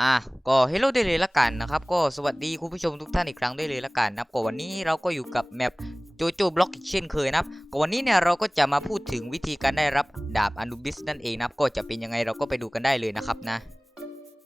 อะก็เฮลโลได้เลยละกันนะครับ ก็สวัสดีคุณผู้ชมทุกท่านอีกครั้งได้เลยละกันนะครับก็วันนี้เราก็อยู่กับแมปโจโจบล็อกอีกเช่นเคยนะครับก็วันนี้เนี่ยเราก็จะมาพูดถึงวิธีการได้รับดาบอนุบิสนั่นเองนะครับ ก็จะเป็นยังไงเราก็ไปดูกันได้เลยนะครับนะ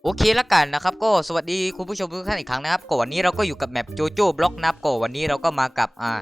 โอเคละกันนะครับก็สวัสดีคุณผู้ชมทุกท่านอีกครั้งนะครับก็วันนี้เราก็อยู่กับแมปโจโจบล็อกนะครับก็วันนี้เราก็มากับอ่า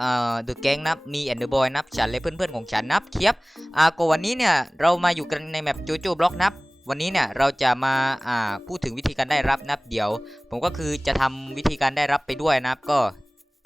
อ่าเดอะแก๊งนับมีแอนเดอร์บอยนับฉันและเพื่อนๆของฉันนับเคียบอ่าก็วันนี้เนี่ยเรามาอยู่กันในแมปโจโจบล็อกนับ วันนี้เนี่ยเราจะมาอ่าพูดถึงวิธีการได้รับนะครับเดี๋ยว ผมก็คือจะทำวิธีการได้รับไปด้วยนะครับก็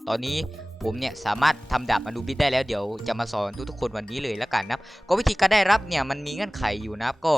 ตอนนี้ผมเนี่ยสามารถทำดาบอนูบิสได้แล้วเดี๋ยวจะมาสอนทุกๆคนวันนี้เลยแล้วกันนะครับ ก็วิธีการได้รับเนี่ยมันมีเงื่อนไขอยู่นะครับก็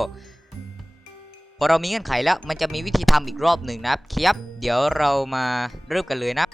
พอเรามีเงื่อนไขแล้วมันจะมีวิธีทำอีกรอบหนึ่งนะครับเคียบเดี๋ยวเรามาเริ่มกันเลยนะ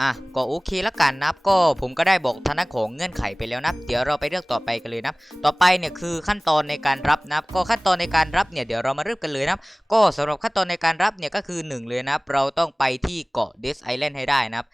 อะก็โอเคแล้วกันนะครับก็ผมก็ได้บอกทางด้านของเงื่อนไขไปแล้วนับเดี๋ยวเราไปเรื่องต่อไปกันเลยนับต่อไปเนี่ยคือขั้นตอนในการรับนับก็ขั้นตอนในการรับเนี่ยเดี๋ยวเรามาเริ่มกันเลยนับก็สำหรับขั้นตอนในการรับเนี่ยก็คือหนึ่งเลยนับเราต้องไปที่เกาะเดสไอแลนด์ให้ได้นะครับ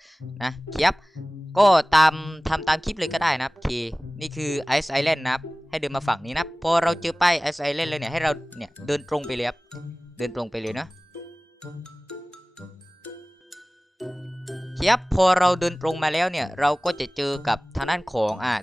นะครับก็ตามทำตามคลิปเลยก็ได้นะครับเคนี่คือไอซ์ไอแลนด์นะครับให้เดินมาฝั่งนี้นับพอเราเจอป้ายไอซ์ไอแลนด์เลยเนี่ยให้เราเนี่ยเดินตรงไปเลยครับเดินตรงไปเลยเนาะ ครับพอเราเดินตรงมาแล้วเนี่ยเราก็จะเจอกับทางด้านของอ่า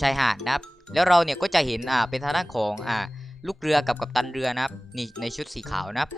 ชายหาดนะครับ แล้วเราเนี่ยก็จะเห็นอ่าเป็นทางด้านของอ่าลูกเรือกับกัปตันเรือนะครับนี่ในชุดสีขาวนะครับ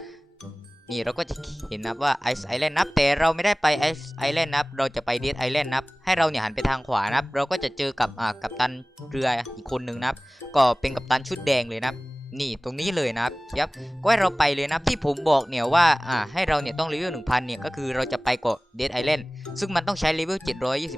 นี่เราก็จะเห็นนับว่าไอซ์ไอแลนด์นับแต่เราไม่ได้ไปไอซ์ไอแลนด์นับเราจะไปเดดไอแลนด์นับให้เราเนี่ยหันไปทางขวานะครับ เราก็จะเจอกับอ่ากัปตันเรืออีกคนหนึ่งนะครับ ก็เป็นกัปตันชุดแดงเลยนะครับ นี่ตรงนี้เลยนะครับครับก็ให้เราไปเลยนะที่ผมบอกเนี่ยว่าอ่าให้เราเนี่ยต้องเลเวล1000เนี่ยก็คือเราจะไปเกาะเดดไอแลนด์ซึ่งมันต้องใช้เลเวล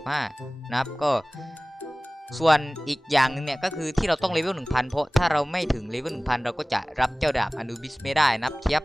725 นะครับก็ส่วนอีกอย่างหนึงเนี่ยก็คือที่เราต้องเลเวล1000 เพราะถ้าเราไม่ถึงเลเวล1000 เราก็จะรับเจ้าดาบอนูบิสไม่ได้นะครับครับ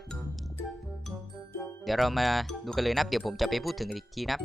เดี๋ยวเรามาดูกันเลยนับเดี๋ยวผมจะไปพูดถึงอีกทีนะครับ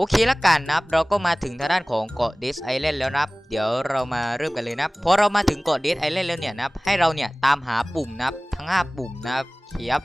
โอเคละกันนะครับ เราก็มาถึงทางด้านของเกาะเดสไอแลนด์แล้วนะครับ เดี๋ยวเรามาเริ่มกันเลยนะครับพอเรามาถึงเกาะเดสไอแลนด์แล้วเนี่ยนะครับ ให้เราเนี่ยตามหาปุ่มนะครับ ทั้ง 5 ปุ่มนะครับเขียบ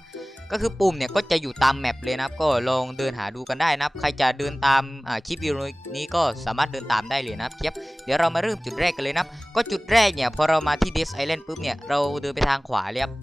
ก็คือปุ่มเนี่ยก็จะอยู่ตามแมปเลยนะครับ ก็ลองเดินหาดูกันได้นะครับ ใครจะเดินตามอ่าคลิปวิดีโอนี้ก็สามารถเดินตามได้เลยนะครับเขียบเดี๋ยวเรามาเริ่มจุดแรกกันเลยนะครับ ก็จุดแรกเนี่ยพอเรามาที่เดสไอแลนด์ปุ๊บเนี่ยเราเดินไปทางขวาเลยครับ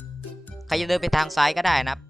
ใครจะเดินไปทางซ้ายก็ได้นะครับ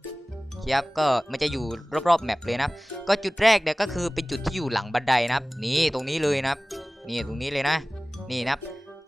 ครับก็มันจะอยู่รอบๆแมปเลยนะครับก็จุดแรกเนี่ยก็คือเป็นจุดที่อยู่หลังบันไดนะครับ นี่ตรงนี้เลยนะครับ นี่ตรงนี้เลยนะ นี่นะครับ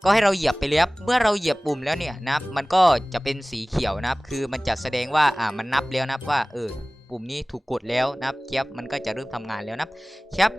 ก็ให้เราเหยียบไปเลยครับ เมื่อเราเหยียบปุ่มแล้วเนี่ยนะครับ มันก็จะเป็นสีเขียวนะครับ คือมันจะแสดงว่าอ่ามันนับแล้วนะครับว่าเออปุ่มนี้ถูกกดแล้วนะครับครับมันก็จะเริ่มทำงานแล้วนะครับครับ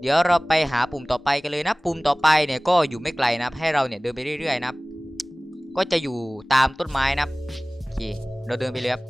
เดี๋ยวเราไปหาปุ่มต่อไปกันเลยนะปุ่มต่อไปเนี่ยก็อยู่ไม่ไกลนะครับ ให้เราเนี่ยเดินไปเรื่อยๆนะครับ ก็จะอยู่ตามต้นไม้นะครับโอเคเราเดินไปเลยครับ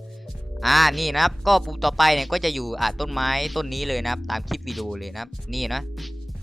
อ่านี่นะครับก็ปุ่มต่อไปเนี่ยก็จะอยู่อ่าต้นไม้ต้นนี้เลยนะครับ ตามคลิปวิดีโอเลยนะครับนี่นะ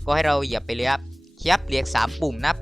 ก็ให้เราเหยียบไปเลยครับครับเรียก3ปุ่มนะครับ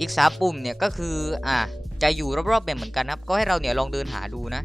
อีก3ปุ่มเนี่ยก็คืออ่าจะอยู่รอบๆแบบเหมือนกันนะครับ ก็ให้เราเนี่ยลองเดินหาดูนะ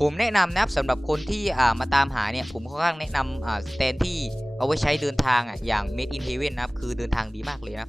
ผมแนะนำนะครับสำหรับคนที่อ่ามาตามหาเนี่ยผมค่อนข้างแนะนำอ่าสแตนที่เอาไว้ใช้เดินทางอะอย่าง Made in Heaven นะครับ คือเดินทางดีมากเลยนะ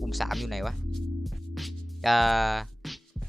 ปุ่ม 3 อยู่ไหนวะอ่า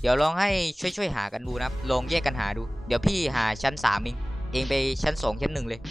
เดี๋ยวลองให้ช่วยๆหากันดูนะครับลองแยกกันหาดู เดี๋ยวพี่หาชั้น3เองเองไปชั้น2ชั้น1เลย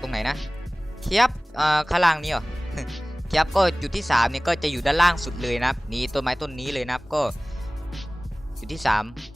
ตรงไหนนะเคียบอ่าข้างล่างนี่เหรอเคียบก็จุดที่3เนี่ยก็จะอยู่ด้านล่างสุดเลยนะครับนี่ต้นไม้ต้นนี้เลยนะครับก็จุดที่ 3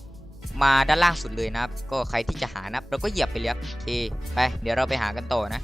มาด้านล่างสุดเลยนะครับ ก็ใครที่จะหานะเราก็เหยียบไปเลยครับโอเคไปเดี๋ยวเราไปหากันต่อนะ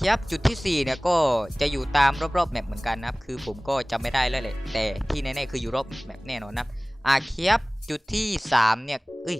ครับจุดที่4เนี่ยก็จะอยู่ตามรอบๆแมปเหมือนกันนะครับ คือผมก็จำไม่ได้แล้วแหละแต่ที่แน่ๆคืออยู่รอบแมปแน่นอนนะครับอ่าครับจุดที่3เนี่ยเอ้ย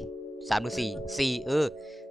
สามหรือสี่สี่เออ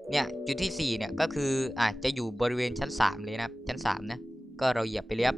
เนี่ยจุดที่4เนี่ยก็คืออ่าจะอยู่บริเวณชั้น 3 เลยนะครับชั้น3นะก็เราเหยียบไปเลยครับ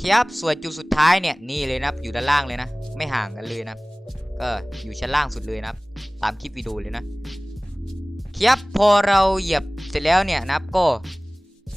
ครับส่วนจุดสุดท้ายเนี่ยนี่เลยนะครับอยู่ด้านล่างเลยนะ ไม่ห่างกันเลยนะ ครับก็อยู่ชั้นล่างสุดเลยนะครับ ตามคลิปวิดีโอเลยนะครับพอเราเหยียบเสร็จแล้วเนี่ยนะครับก็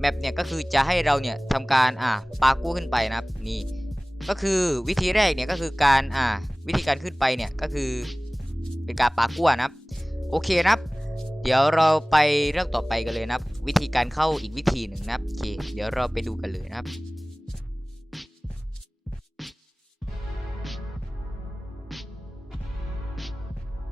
แมปเนี่ยก็คือจะให้เราเนี่ยทำการอ่าปากู้ขึ้นไปนะครับนี่ก็คือวิธีแรกเนี่ยก็คือการอ่าวิธีการขึ้นไปเนี่ยก็คือเป็นการปากู้นะครับ โอเคนะครับ เดี๋ยวเราไปเรื่องต่อไปกันเลยนะครับ วิธีการเข้าอีกวิธีหนึ่งนะครับโอเคเดี๋ยวเราไปดูกันเลยนะครับ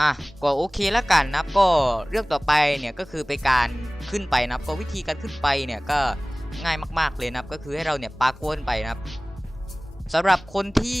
อะก็โอเคแล้วกันนะก็เรื่องต่อไปเนี่ยก็คือไปการขึ้นไปนะก็วิธีการขึ้นไปเนี่ยก็ง่ายมากๆเลยนะก็คือให้เราเนี่ยปาโกนไปนะครับสำหรับคนที่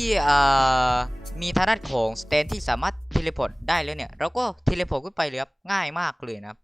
มีทางด้านของสแตนที่สามารถเทเลพอร์ตได้แล้วเนี่ยเราก็เทเลพอร์ตขึ้นไปเลยครับง่ายมากเลยนะครับ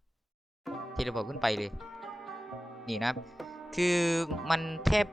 เทเลพอร์ตขึ้นไปเลยนี่นะครับคือมันแทบ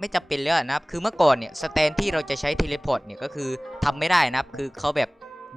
ไม่จำเป็นแล้วนะครับคือเมื่อก่อนเนี่ยสแตนที่เราจะใช้เทเลพอร์ตเนี่ยก็คือทำไม่ได้นะครับคือเขาแบบ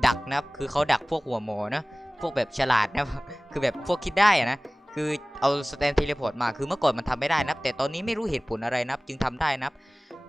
ดักนะครับ คือเขาดักพวกหัวหมอนะ พวกแบบฉลาดนะ คือแบบพวกคิดได้อะนะ คือเอาสแตนเทเลพอร์ตมา คือเมื่อก่อนมันทำไม่ได้นะ แต่ตอนนี้ไม่รู้เหตุผลอะไรนะจึงทำได้นะ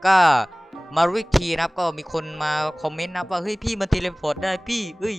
ก็มารู้อีกทีนะครับ ก็มีคนมาคอมเมนต์นะว่า เฮ้ยพี่มันเทเลพอร์ตได้พี่เอ้ย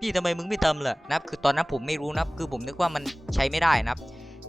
พี่ทำไมมึงไม่ทำล่ะนะคือตอนนั้นผมไม่รู้นะคือผมนึกว่ามันใช้ไม่ได้นะครับ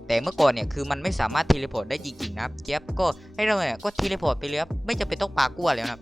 แต่เมื่อก่อนเนี่ยคือมันไม่สามารถเทเลพอร์ตได้จริงๆนะครับเจี๊ยบก็ให้เราเนี่ยก็เทเลพอร์ตไปเลยครับไม่จำเป็นต้องปากั้วแล้วนะครับ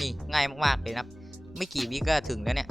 นี่ง่ายมากๆเลยนะครับ ไม่กี่วิก็ถึงแล้วเนี่ย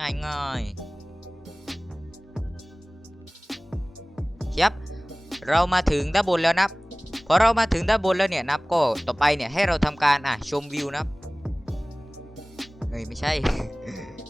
ง่ายง่ายครับ เรามาถึงด้านบนแล้วนะครับพอเรามาถึงด้านบนแล้วเนี่ยนะครับก็ต่อไปเนี่ยให้เราทำการอะชมวิวนะครับเฮ้ยไม่ใช่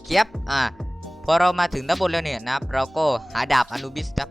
ครับอะพอเรามาถึงด้านบนแล้วเนี่ยนะครับ เราก็หาดาบอนูบิสครับ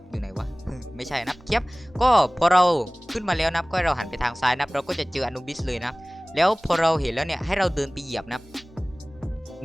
ไม่ใช่นับครับก็พอเราขึ้นมาแล้วนับก็เราหันไปทางซ้ายนับเราก็จะเจออนูบิสเลยนะแล้วพอเราเห็นแล้วเนี่ยให้เราเดินไปเหยียบนับ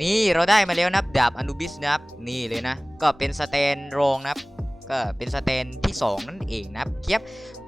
นี่เราได้มาแล้วนับดาบอนูบิสนะครับนี่เลยนะ ก็เป็นสแตนรองนะครับก็เป็นสแตนที่ 2 นั่นเองนะครับเคียบ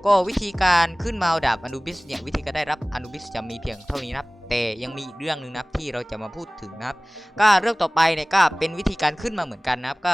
ก็วิธีการขึ้นมาดาบอนูบิสเนี่ยวิธีการได้รับอนูบิสจะมีเพียงเท่านี้นะครับแต่ยังมีอีกเรื่องหนึ่งนะครับที่เราจะมาพูดถึงนะครับ ก็เรื่องต่อไปเนี่ยก็เป็นวิธีการขึ้นมาเหมือนกันนะครับก็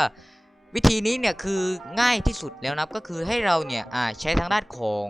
วิธีนี้เนี่ยคือง่ายที่สุดแล้วนะก็คือให้เราเนี่ยใช้ทางด้านของ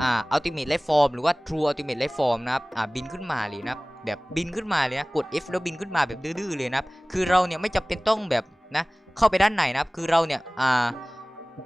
อ่า ultimate life form หรือว่า true ultimate life form นะครับอ่าบินขึ้นมาเลยนะแบบบินขึ้นมาเลยนะกด F แล้วบินขึ้นมาแบบดื้อๆเลยนะคือเราเนี่ยไม่จำเป็นต้องแบบนะเข้าไปด้านในนะครับคือเราเนี่ยอ่า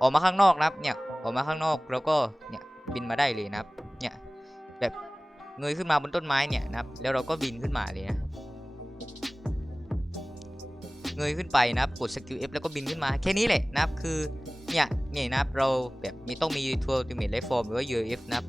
ออกมาข้างนอกนะครับเนี่ยออกมาข้างนอกแล้วก็เนี่ยบินมาได้เลยนะครับเนี่ยแบบเงยขึ้นมาบนต้นไม้เนี่ยนะครับแล้วเราก็บินขึ้นมาเลยนะ เงยขึ้นไปนะครับกดสกิล F แล้วก็บินขึ้นมาแค่นี้แหละนะครับคือเนี่ยเนี่ยนะครับเราแบบมีต้องมี True Ultimate Life Form หรือว่า UF นะครับ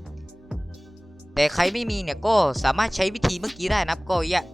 แต่ใครไม่มีเนี่ยก็สามารถใช้วิธีเมื่อกี้ได้นะครับก็ยาก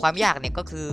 ความยากเนี่ยก็คือ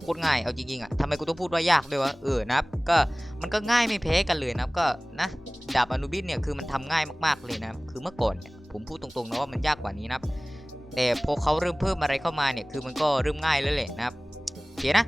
โคตรง่ายเอาจริงๆอะทำไมกูต้องพูดว่ายากด้วยวะเออนะครับก็มันก็ง่ายไม่แพ้กันเลยนะครับก็นะดาบอนุบิสเนี่ยคือมันทำง่ายมากๆเลยนะครับคือเมื่อก่อนเนี่ยผมพูดตรงๆนะว่ามันยากกว่านี้นะครับแต่พอเขาเริ่มเพิ่มอะไรเข้ามาเนี่ยคือมันก็เริ่มง่ายแล้วแหละนะครับโอเคนะ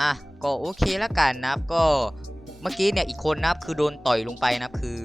อะก็โอเคแล้วกันนะครับก็เมื่อกี้เนี่ยอีกคนนะครับคือโดนต่อยลงไปนะครับคือ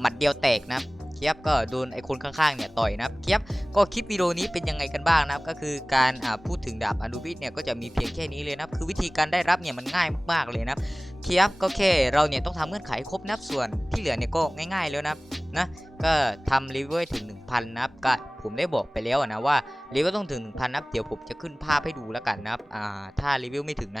หมัดเดียวแตกนะครับเคียบก็โดนไอ้คนข้างๆเนี่ยต่อยนะครับเคียบก็คลิปวิดีโอนี้เป็นยังไงกันบ้างนะครับก็คือการอ่าพูดถึงดาบอนุบิสเนี่ยก็จะมีเพียงแค่นี้เลยนะครับคือวิธีการได้รับเนี่ยมันง่ายมากๆเลยนะครับเคียบก็แค่เราเนี่ยต้องทำเงื่อนไขครบนะครับส่วนที่เหลือเนี่ยก็ง่ายๆแล้วนะครับนะก็ทำรีวิวให้ถึง 1,000 นะครับก็ผมได้บอกไปแล้วนะว่ารีวิวต้องถึง 1,000 นะครับเดี๋ยวผมจะขึ้นภาพให้ดูแล้วกันนะครับอ่าถ้ารีวิวไม่ถึงน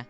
ะ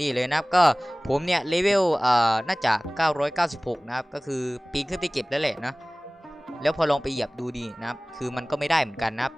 นี่เลยนะครับก็ผมเนี่ยเลเวลอ่อน่าจะ 996 นะครับ ก็คือปีนขึ้นไปเก็บแล้วแหละนะแล้วพอลองไปเหยียบดูดีนะครับ คือมันก็ไม่ได้เหมือนกันนะครับ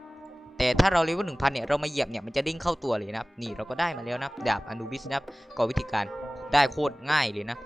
แต่ถ้าเราเลเวล1,000เนี่ยเรามาเหยียบเนี่ยมันจะดิ้งเข้าตัวเลยนะครับ นี่เราก็ได้มาแล้วนะครับดาบอนูบิสนะครับก็วิธีการได้โคตรง่ายเลยนะ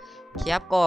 ครับก็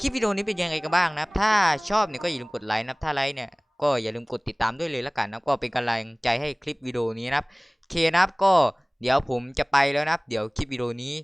คลิปวิดีโอนี้เป็นยังไงกันบ้างนะครับ ถ้าชอบเนี่ยก็อย่าลืมกดไลค์นะครับถ้าไลค์เนี่ยก็อย่าลืมกดติดตามด้วยเลยละกันนะก็เป็นกำลังใจให้คลิปวิดีโอนี้นะครับเคนะครับก็ เดี๋ยวผมจะไปแล้วนะครับ เดี๋ยวคลิปวิดีโอนี้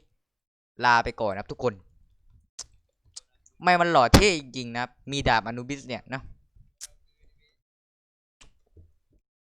ลาไปก่อนนะครับทุกคน ไม่มันหล่อเท่จริงๆนะครับ มีดาบอนุบิสเนี่ยนะ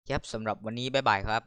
ครับสำหรับวันนี้บ๊ายบายครับ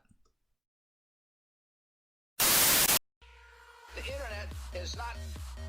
The internet is not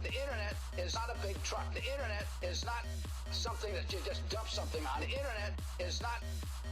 the internet is not a big truck. The internet is not something that you just dump something on. The internet is not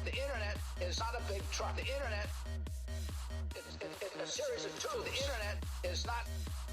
the internet is not a big truck. The internet a series of tubes. The internet is not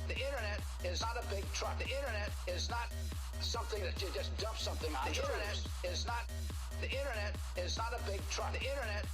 the internet is not a big truck. The internet is not something that you just dump something on. The internet is not the internet is not a big truck. The internet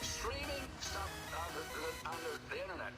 streaming stuff on the, on the, the internet.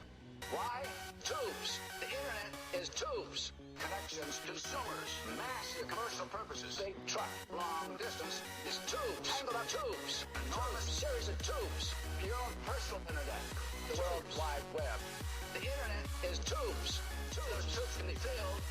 Why? Tubes. The internet is tubes. Connections, consumers, mass commercial purposes. Big truck, long distance is tubes. Tangled up tubes. Enormous series of tubes. Your own personal internet. The World Wide Web. The internet is tubes. Those tubes can be filled.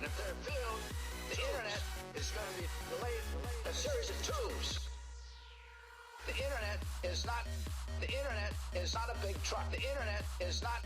And if they're filled, The internet is going to be delayed a series of tubes. The internet is not. The internet is not a big truck. The internet is not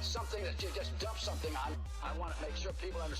something that you just dump something on. I want to make sure people understand.